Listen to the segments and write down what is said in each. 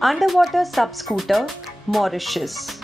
Underwater Sub Scooter, Mauritius.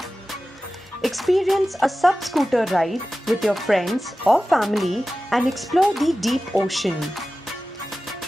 Experience a sub scooter ride with your friends or family and explore the deep ocean.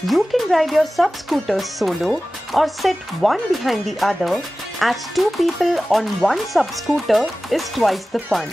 You can ride your sub scooter solo or sit one behind the other as two people on one sub scooter is twice the fun.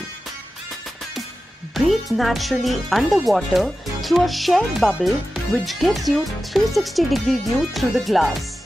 Breathe naturally underwater through a shared bubble which gives you 360 degree view through the glass.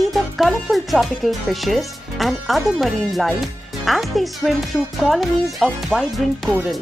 See the colorful tropical fishes and other marine life as they swim through colonies of vibrant coral.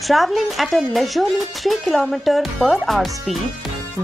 Traveling at a leisurely 3 km per hour speed,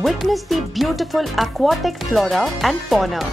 witness the beautiful aquatic flora and fauna.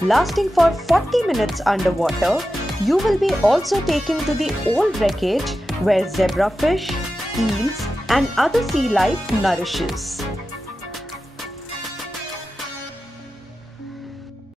Lasting for 40 minutes underwater, you will be also taken to the old wreckage where zebrafish, eels and other sea life nourishes.